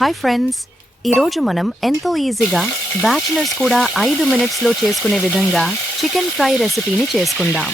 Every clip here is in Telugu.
హాయ్ ఫ్రెండ్స్ ఈరోజు మనం ఎంతో ఈజీగా బ్యాచిలర్స్ కూడా ఐదు మినిట్స్లో చేసుకునే విధంగా చికెన్ ఫ్రై రెసిపీని చేసుకుందాం.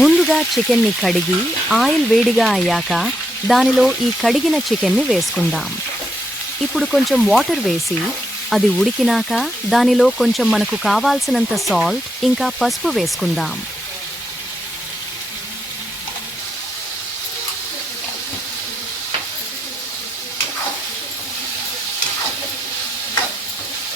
ముందుగా చికెన్ని కడిగి ఆయిల్ వేడిగా అయ్యాక దానిలో ఈ కడిగిన చికెన్ని వేసుకుందాం. ఇప్పుడు కొంచెం వాటర్ వేసి అది ఉడికినాక దానిలో కొంచెం మనకు కావాల్సినంత సాల్ట్ ఇంకా పసుపు వేసుకుందాం.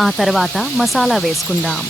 ఆ తర్వాత మసాలా వేసుకుందాం.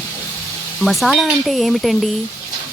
మసాలా అంటే ఏమిటండి?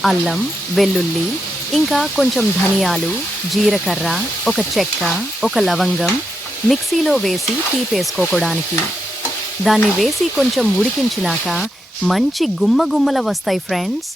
అల్లం వెల్లుల్లి ఇంకా కొంచెం ధనియాలు జీలకర్ర ఒక చెక్క ఒక లవంగం మిక్సీలో వేసి తీపేసుకోవడానికి. దాన్ని వేసి కొంచెం ఉడికించినాక మంచి గుమ్మగుమ్మల వస్తాయి ఫ్రెండ్స్.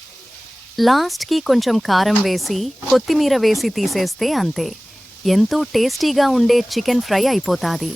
లాస్ట్కి కొంచెం కారం వేసి కొత్తిమీర వేసి తీసేస్తే అంతే. ఎంతో టేస్టీగా ఉండే చికెన్ ఫ్రై అయిపోతుంది.